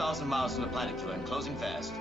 2,000 miles from the planet killer and closing fast.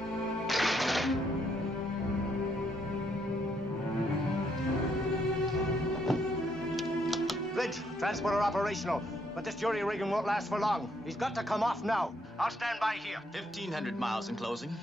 Bridge, transporter operational. But this jury rigging won't last for long. He's got to come off now. I'll stand by here. 1,500 miles in closing.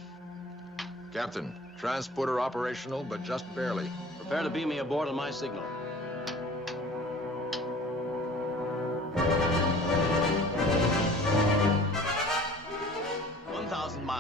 Captain, transporter operational, but just barely. Prepare to beam me aboard on my signal.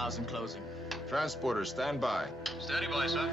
One thousand miles in closing. Transporter, stand by. Steady by, sir.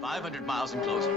500 miles in closing.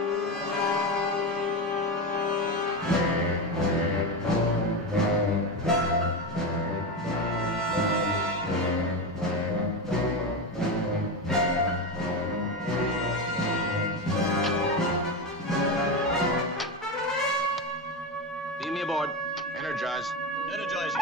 Energize. Energizing.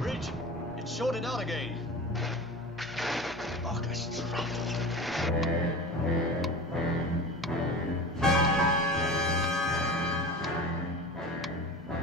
Bridge, it shorted out again. August.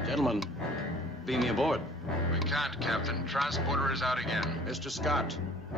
Gentlemen, beam me aboard. We can't, Captain. Transporter is out again. Mr. Scott,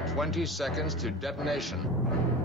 20 seconds to detonation.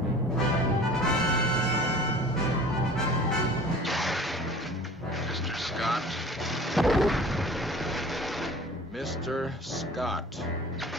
Mr. Scott.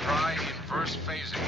Try inverse phasing.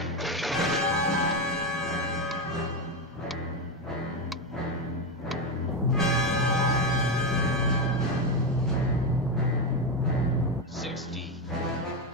Sixty,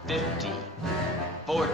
fifty, forty,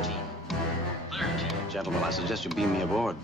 thirty, Gentlemen, I suggest you beam me aboard.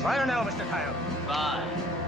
Six, Try her now, Mr. Kyle. five,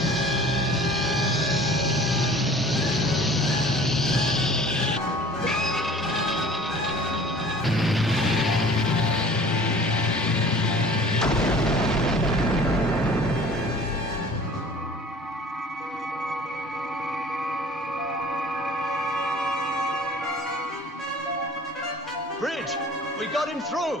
Bridge, we got him through.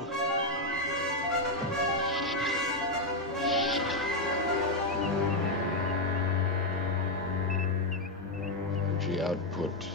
Energy output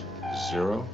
zero.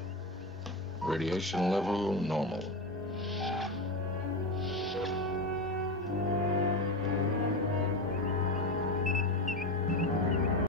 Radiation level normal.